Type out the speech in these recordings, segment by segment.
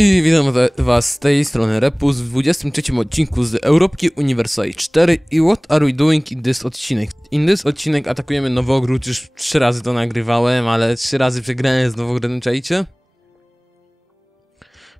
I witam wa- was z tej strony Repus w 23 odcinku z Europki Universal 4 i what are we doing in this odcinek? In this odcinek atakujemy Nowogród, już trzy razy to nagrywałem, ale trzy razy przegrałem z Nowogrodem, czajcie?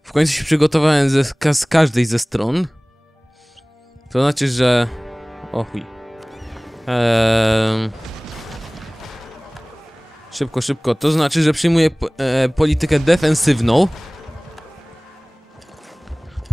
W końcu się przygotowałem ze, z każdej ze stron. To znaczy, że... O chuj. Eee... Szybko, szybko. To znaczy, że przyjmuję e, politykę defensywną.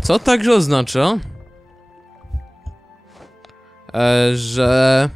Co także oznacza, e, że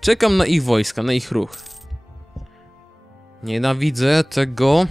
czekam na ich wojska, na ich ruch. Nienawidzę tego.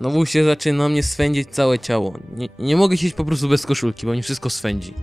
Znowu się zaczyna mnie swędzić całe ciało. Nie, nie mogę siedzieć po prostu bez koszulki, bo mi wszystko swędzi.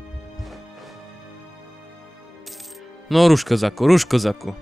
No, rusz kozaku, rusz kozaku.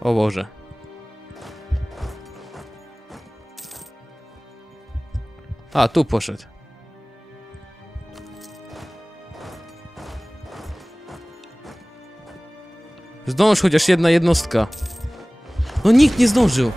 O Boże. A, tu poszedł. Zdąż chociaż jedna jednostka. No nikt nie zdążył.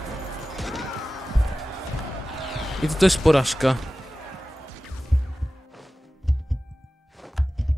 I to też porażka.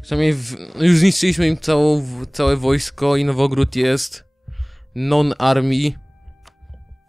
Przynajmniej w, no już zniszczyliśmy im całą, całe wojsko i Nowogród jest non-army.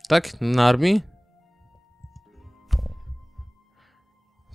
Tak? Non-army?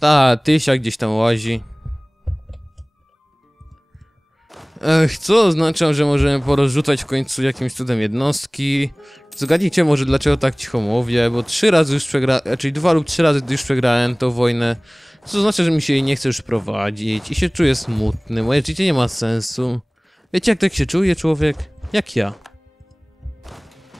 Ta, Tysia gdzieś tam łazi. Ech, co oznacza, że możemy porozrzucać w końcu jakimś cudem jednostki. Zgadnijcie może dlaczego tak cicho mówię, bo trzy razy już przegrałem, czyli dwa lub trzy razy już przegrałem tą wojnę. Co oznacza, że mi się jej nie chce już prowadzić i się czuję smutny, moje życie nie ma sensu. Wiecie jak tak się czuje człowiek? Jak ja.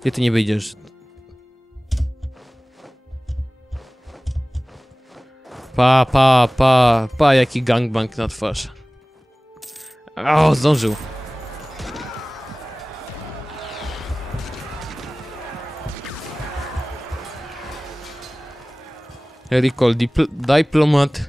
Gdzie ty nie wyjdziesz? Pa, pa, pa, pa, jaki gangbang na twarz. O, zdążył. Recall dipl Diplomat.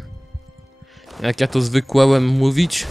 Jak ja to zwykłem mówić.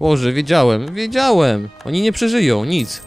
Boże, wiedziałem, wiedziałem. Oni nie przeżyją, nic.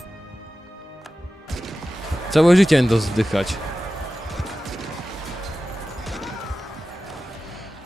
Całe życie będą zdychać.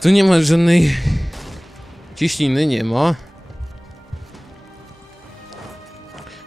Tu nie ma żadnej ciśniny, nie ma.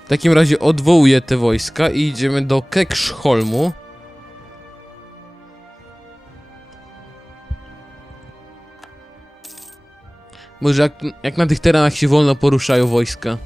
W takim razie odwołuję te wojska i idziemy do Kekszholmu. Może jak, jak na tych terenach się wolno poruszają wojska.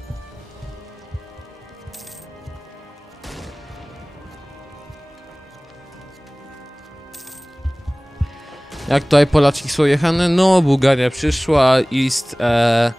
Jak tutaj Polaczki są jechane? No, Bułgaria przyszła, East, e,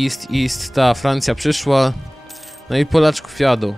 East, East, ta Francja przyszła. No i Polaczków jadą.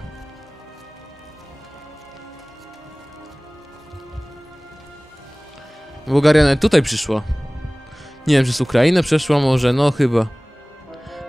Bułgaria tutaj przyszła. Nie wiem, czy z Ukrainy przeszła może, no chyba.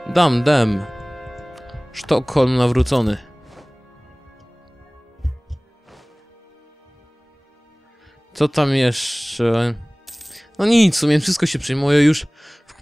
Dam, dam. Sztokholm nawrócony. Co tam jeszcze? No nic, w sumie wszystko się przyjmuje już.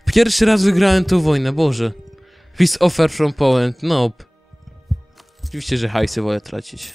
Pierwszy raz wygrałem tę wojnę, Boże. Peace offer from Poland, nope. Oczywiście, że hajsy wolę tracić.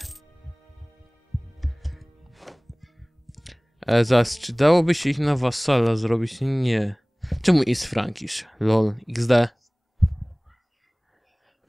E, zaraz, czy dałoby się ich na wasala zrobić? Nie. Czemu jest Frankish? Lol, XD.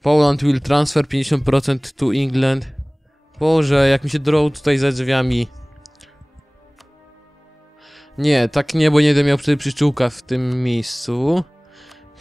Poland will transfer 50% to England. Boże, jak mi się drą tutaj za drzwiami. Nie, tak nie, bo nie będę miał wtedy przyczółka w tym miejscu.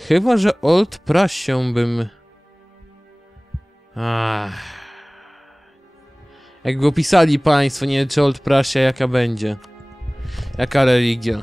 Chyba, że Old Prasią bym... Ach. Jakby opisali państwo, nie wiem czy Old Prussia jaka będzie. Jaka religia.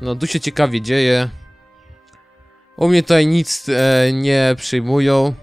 No, tu się ciekawie dzieje. U mnie tutaj nic e, nie przyjmują.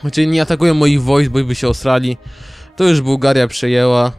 Znaczy nie atakują moich wojsk, bo by się osrali. To już Bułgaria przejęła.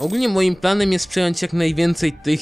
Ogólnie moim planem jest przejąć jak najwięcej tych...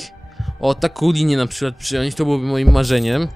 O, taką linię na przykład przyjąć, to byłoby moim marzeniem.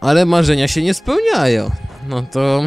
Ale marzenia się nie spełniają. No to...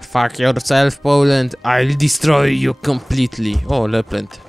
Fuck yourself, Poland. I'll destroy you completely. O, Lepland.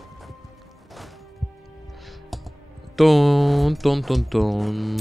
Ton, ton, ton, ton.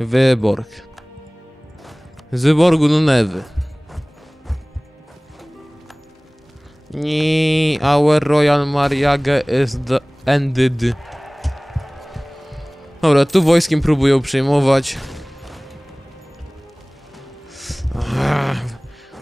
Wyborg. Z Wyborgu do Newy. Nie, our Royal Mariage is the ended. Dobra, tu wojskiem próbują przejmować.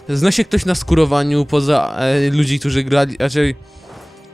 Zna się ktoś na skurowaniu poza e, ludzi, którzy grali, raczej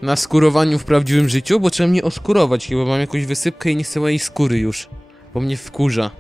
na skurowaniu w prawdziwym życiu? Bo trzeba mnie oskurować, chyba mam jakąś wysypkę i nie chcę mojej skóry już. Bo mnie wkurza.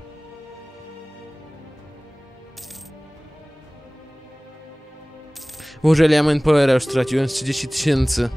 Boże, ja manpowera już straciłem z 30 tysięcy.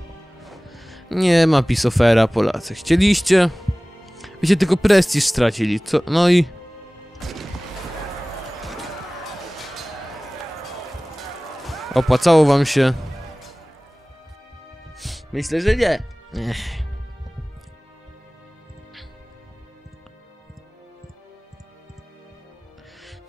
Nie ma pisofera, Polacy. Chcieliście? Wiecie, tylko prestiż stracili. Co? No i... Opłacało wam się? Myślę, że nie. Ech.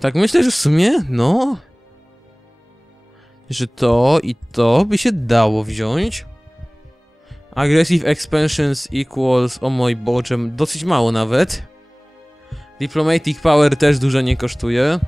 Tak myślę, że w sumie, no... Że to i to by się dało wziąć. Aggressive expansions equals, o mój Boże, dosyć mało nawet. Diplomatic power też dużo nie kosztuje.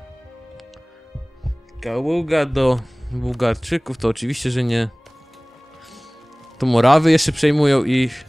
Kaługa do Bułgarczyków to oczywiście, że nie. To Morawy jeszcze przejmują ich.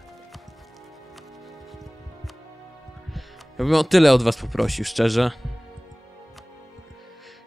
Ja bym o tyle od was poprosił, szczerze.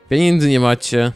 Pieniędzy nie macie.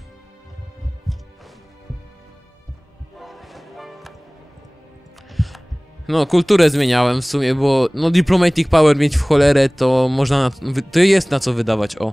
No, kulturę zmieniałem w sumie, bo no Diplomatic Power mieć w cholerę to można na, to jest na co wydawać, o.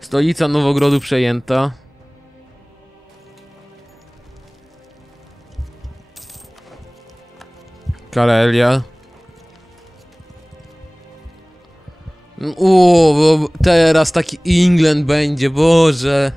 Stolica Nowogrodu przejęta. Karelia. Uuu, teraz taki England będzie, Boże.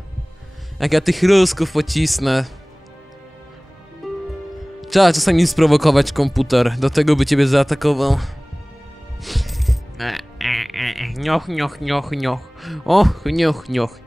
Jak ja tych Rusków pocisnę. Trzeba czasami sprowokować komputer, do tego by ciebie zaatakował. Nioch, nioch, nioch, nioch. Och, nioch, nioch.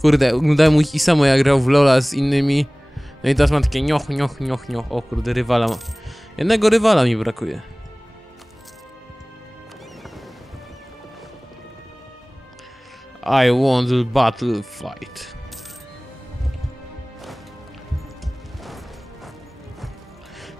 Kurde, oglądałem ich i samo jak grał w Lola z innymi. No i teraz mam takie nioch, nioch, nioch, nioch. O kurde, rywala ma. Jednego rywala mi brakuje. I want the battle fight.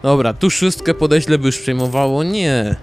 Dobra, tu szóstkę podeślę, by już przejmowało. Nie.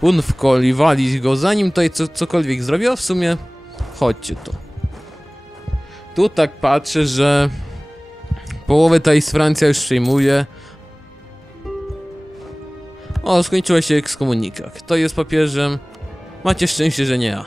Unwkoli, walić go, zanim tutaj co, cokolwiek zrobił, a w sumie chodźcie tu. Tu tak patrzę, że połowę tej z Francja już przejmuje. O, skończyła się ekskomunika. Kto jest papieżem? Macie szczęście, że nie ja.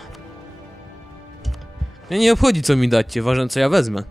Mnie nie obchodzi co mi dacie, ważne co ja wezmę.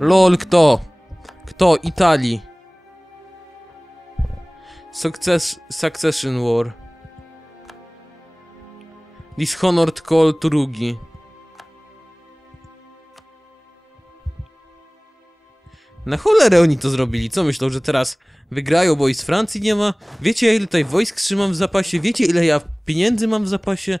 LOL, kto? Kto? Italii. Success, Succession War. Dishonored Call drugi. Na cholerę oni to zrobili. Co myślą, że teraz wygrają, bo i z Francji nie ma? Wiecie ile tutaj wojsk trzymam w zapasie? Wiecie ile ja pieniędzy mam w zapasie?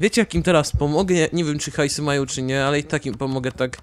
Wiecie jak im teraz pomogę? Ja nie wiem czy hajsy mają czy nie, ale i tak im pomogę tak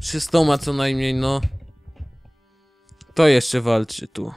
300 co najmniej, no. To jeszcze walczy tu.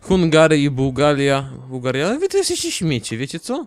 Hungary i Bułgaria. Bułgaria, ale wy to jesteście śmiecie, wiecie co?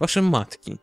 Wasze matki.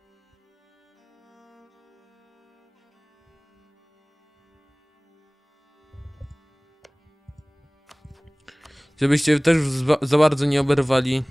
Żebyście też za, bardzo nie oberwali.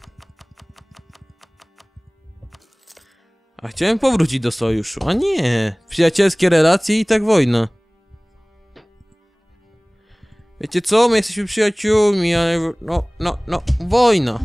A chciałem powrócić do sojuszu. A nie! Przyjacielskie relacje i tak wojna. Wiecie co? My jesteśmy przyjaciółmi, ale... No, no, no. Wojna.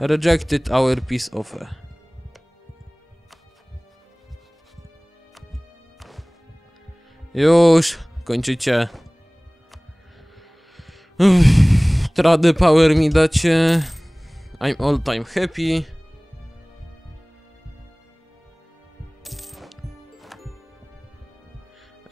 Rejected our peace offer. Już. Kończycie. Uff, Trady power mi dacie. I'm all time happy.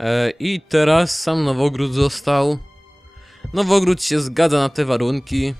E, I teraz sam Nowogród został. Nowogród się zgadza na te warunki.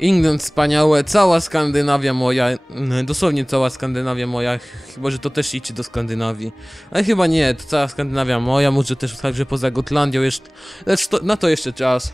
England wspaniałe, cała Skandynawia moja, mm, dosłownie cała Skandynawia moja, chyba że to też idzie do Skandynawii. Ale chyba nie, to cała Skandynawia moja, może też także poza Gotlandią jeszcze, lecz to, na to jeszcze czas.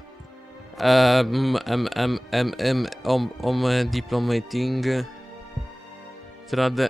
Em, em, em, em, em, om, om, diplomating. Trade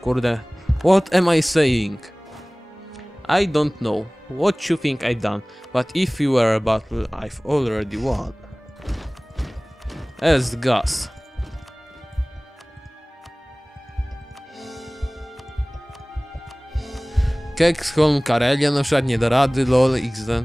kurde. What am I saying? I don't know what you think I done, but if you were a battle, I've already won. As gas. Keksholm, Karelia na przykład nie da rady, lol, xd.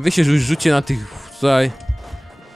Wy się już rzucie na tych tutaj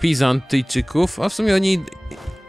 Pizantyjczyków, a w sumie oni id-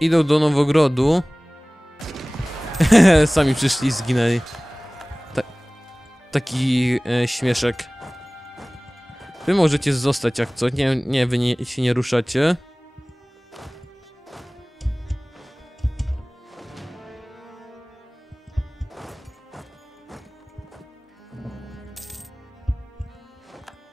idą do Nowogrodu. Sami przyszli zginęli. Ta taki e, śmieszek. Wy możecie zostać jak co, nie, nie wy nie, się nie ruszacie.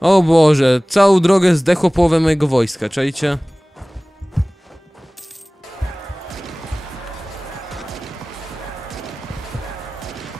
O Boże, całą drogę zdechło połowę mojego wojska, czajcie?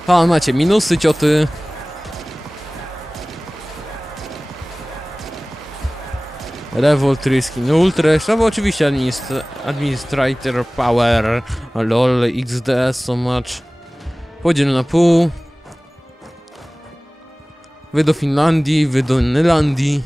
A, macie minusy, cioty. Revolt Risking Ultra, no bo oczywiście administr Administrator Power, lol, XD, so much. Podziel na pół. Wy do Finlandii, wy do Nylandii.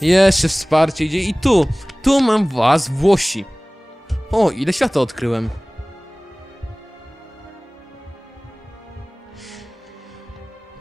Jeszcze wsparcie idzie i tu, tu mam was, Włosi. O, ile świata odkryłem.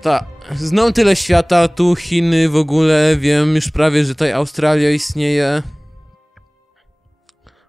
Tak, znam tyle świata, tu Chiny w ogóle, wiem już prawie, że tutaj Australia istnieje.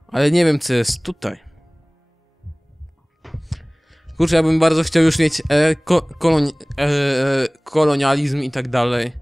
Ale nie wiem co jest tutaj. Kurczę, ja bym bardzo chciał już mieć e, ko koloni e, kolonializm i tak dalej.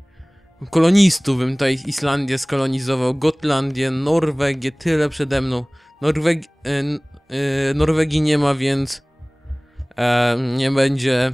Kolonistów bym tutaj Islandię skolonizował, Gotlandię, Norwegię, tyle przede mną. E, e, Norwegii nie ma, więc e, nie będzie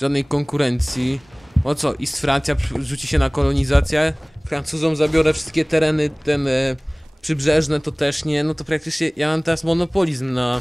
żadnej konkurencji. O co, z Francja rzuci się na kolonizację? Francuzom zabiorę wszystkie tereny ten e, przybrzeżne, to też nie. No to praktycznie ja mam teraz monopolizm na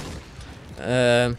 e,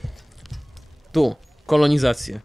tu, kolonizację.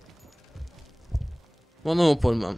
Monopol mam.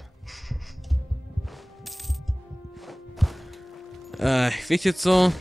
Ech, wiecie co?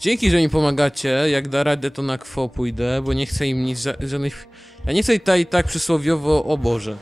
Dzięki, że mi pomagacie. Jak da radę, to na kwo pójdę, bo nie chcę im nic, ża- żadnych... Ja nie chcę tutaj tak przysłowiowo, o Boże.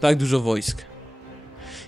Tak dużo wojsk.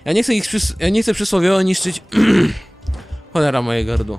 Ja nie chcę ich przys... Ja nie chcę przysłowiowo niszczyć... Cholera moje gardło.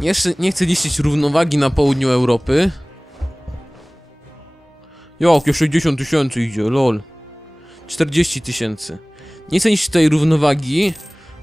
Nie chcę, nie chcę niszczyć równowagi na południu Europy. Jakie 60 tysięcy idzie, lol. 40 tysięcy. Nie chcę niszczyć tej równowagi,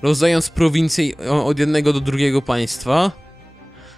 rozdając prowincje od jednego do drugiego państwa.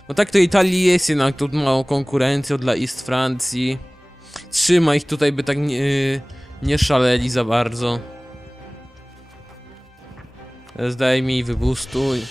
No tak to Italii jest jednak tu małą konkurencją dla East Francji. Trzyma ich tutaj, by tak nie, nie szaleli za bardzo. Zdaj mi wybustuj.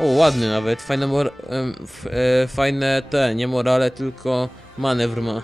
O, ładny nawet. Fajne, mor e, fajne te, nie morale, tylko manewr ma.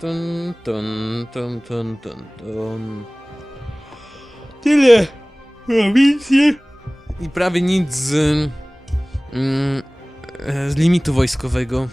Tun, tun, tun, tun, tun, tun. Tyle. Prowincji. I prawie nic z, mm, e, z limitu wojskowego.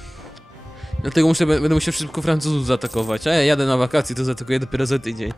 Dlatego muszę, będę musiał szybko Francuzów zaatakować. A ja jadę na wakacje, to zaatakuję dopiero za tydzień.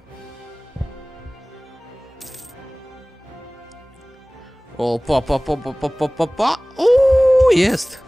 O, pa, pa, pa, pa, pa, pa, pa, pa. Uuu, jest.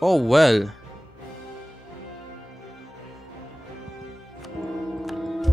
O, well.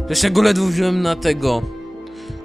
Przecież ja go ledwo wziąłem na tego,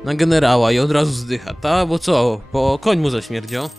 na generała i od razu zdycha, ta? Bo co, bo koń mu zaśmierdział.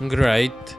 Great.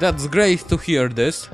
That's great to hear this.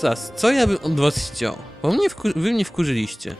Zas, co ja bym od was chciał? Bo mnie wy mnie wkurzyliście.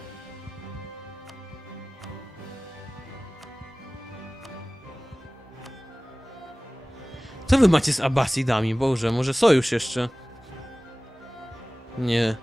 Co wy macie z Abbasidami? Boże, może sojusz jeszcze? Nie.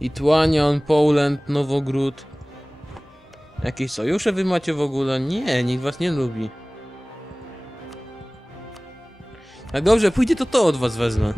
Lithuanian, Poland, Nowogród. Jakieś sojusze wy macie w ogóle? Nie, nikt was nie lubi. Jak dobrze pójdzie, to to od was wezmę.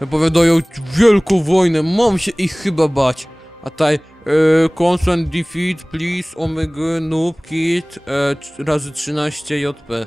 Wypowiadają wielką wojnę, mam się ich chyba bać. A tutaj, e, constant defeat, please, omega, noob, kit, e, c- razy 13 JP.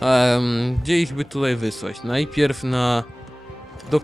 Em, gdzie ich by tutaj wysłać? Najpierw na... do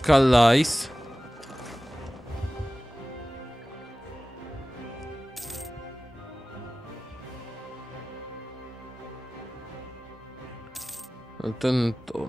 Ten to...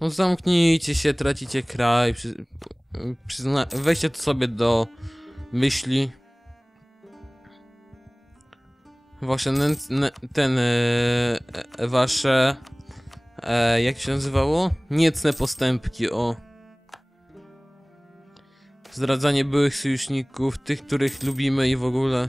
No zamknijcie się, tracicie kraj, przy, przyzna, weźcie to sobie do myśli. Nę, ten, e, e, wasze, e, jak się nazywało? Niecne postępki, o. Zdradzanie byłych sojuszników, tych, których lubimy i w ogóle.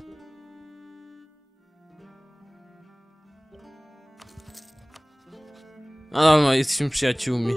Ale no, jesteśmy przyjaciółmi.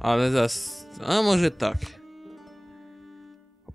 Ale zaraz... A może tak.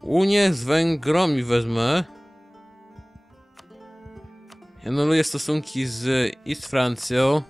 Unię z Węgrami wezmę. Anuluję stosunki z East Francją.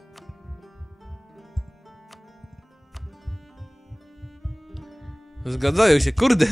Zgadzają się, kurde.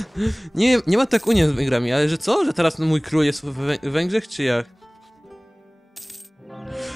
Nie, nie ma tak Unii z Węgrami, ale że co? Że teraz mój król jest w Wę- Węgrzech, czy jak?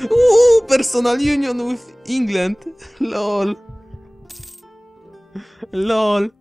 Uuu, personal union with England. Lol. Lol.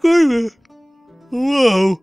Kurde. Wow.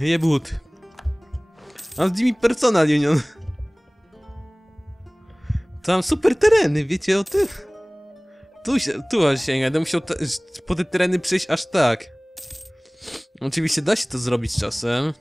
Jebut. Mam z nimi personal union. Tam super tereny, wiecie o tym? Tu się, tu aż sięga, będę musiał po te tereny przejść aż tak. Oczywiście da się to zrobić czasem.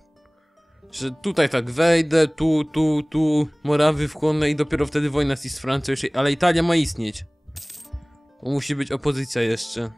Że tutaj tak wejdę, tu, tu, tu, Morawy wchłonę i dopiero wtedy wojna z Francją, jeszcze- ale Italia ma istnieć. Bo musi być opozycja jeszcze.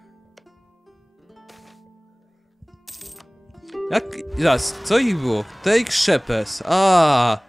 Jak, raz, co ich było? Take Shepes, a,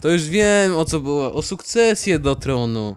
to już wiem o co było, o sukcesję do tronu.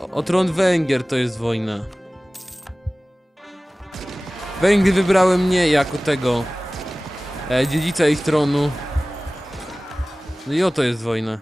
O, o tron Węgier to jest wojna. Węgry wybrały mnie jako tego e, dziedzica ich tronu. No i oto jest wojna.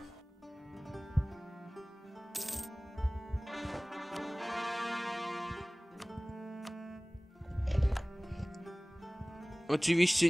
Oczywiście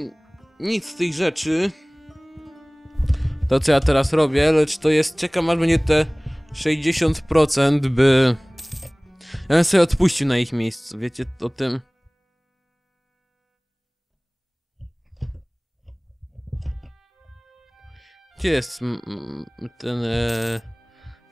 nic z tych rzeczy. To co ja teraz robię, lecz to jest, czekam aż będzie te 60% by... Ja bym sobie odpuścił na ich miejscu, wiecie o tym? Gdzie jest ten e,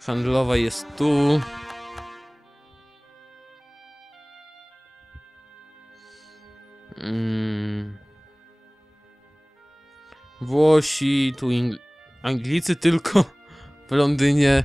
handlowa jest tu. Mm. Włosi, tu Anglicy tylko w Londynie.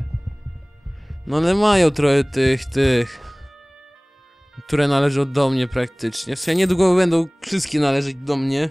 No ale mają trochę tych, tych, które należą do mnie praktycznie. W sensie niedługo będą wszystkie należeć do mnie.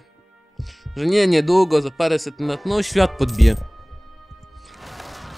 Że nie, niedługo, za paręset lat, no świat podbije.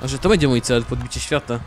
A że to będzie mój cel, podbicie świata.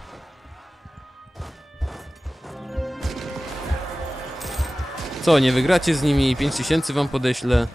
Co, nie wygracie z nimi? 5000 wam podeślę.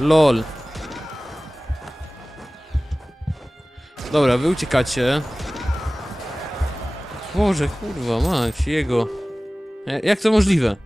LOL. Dobra, wy uciekacie. Boże, kurwa, mać, jego. Ja- Jak to możliwe?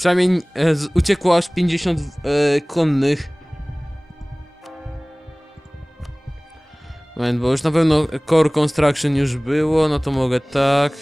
Przynajmniej e, z, uciekło aż 50 e, konnych. Moment, bo już na pewno Core Construction już było, no to mogę tak.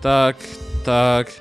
Tak, tak.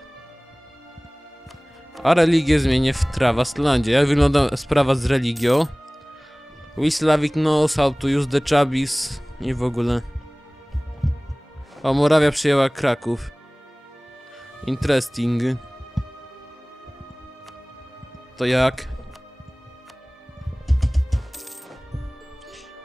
A religię zmienię w Travaslandzie. Jak wygląda sprawa z religią? Wislavik knows how to use the Chabis i w ogóle. O, Morawia przyjęła Kraków. Interesting. To jak?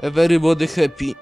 Everybody happy.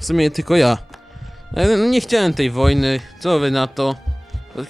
W sumie tylko ja. Ale no nie chciałem tej wojny, co wy na to?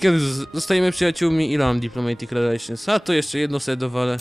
Kiedy zostajemy przyjaciółmi, ile mam Diplomatic Relations? A to jeszcze jedno sobie dowalę.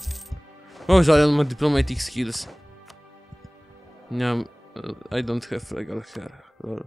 O, że ale on ma Diplomatic Skills. Nie mam... I don't have legal hair. Lol.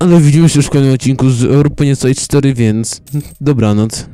Ale widzimy się już w kolejnym odcinku z Europy Nieco 4, więc dobranoc.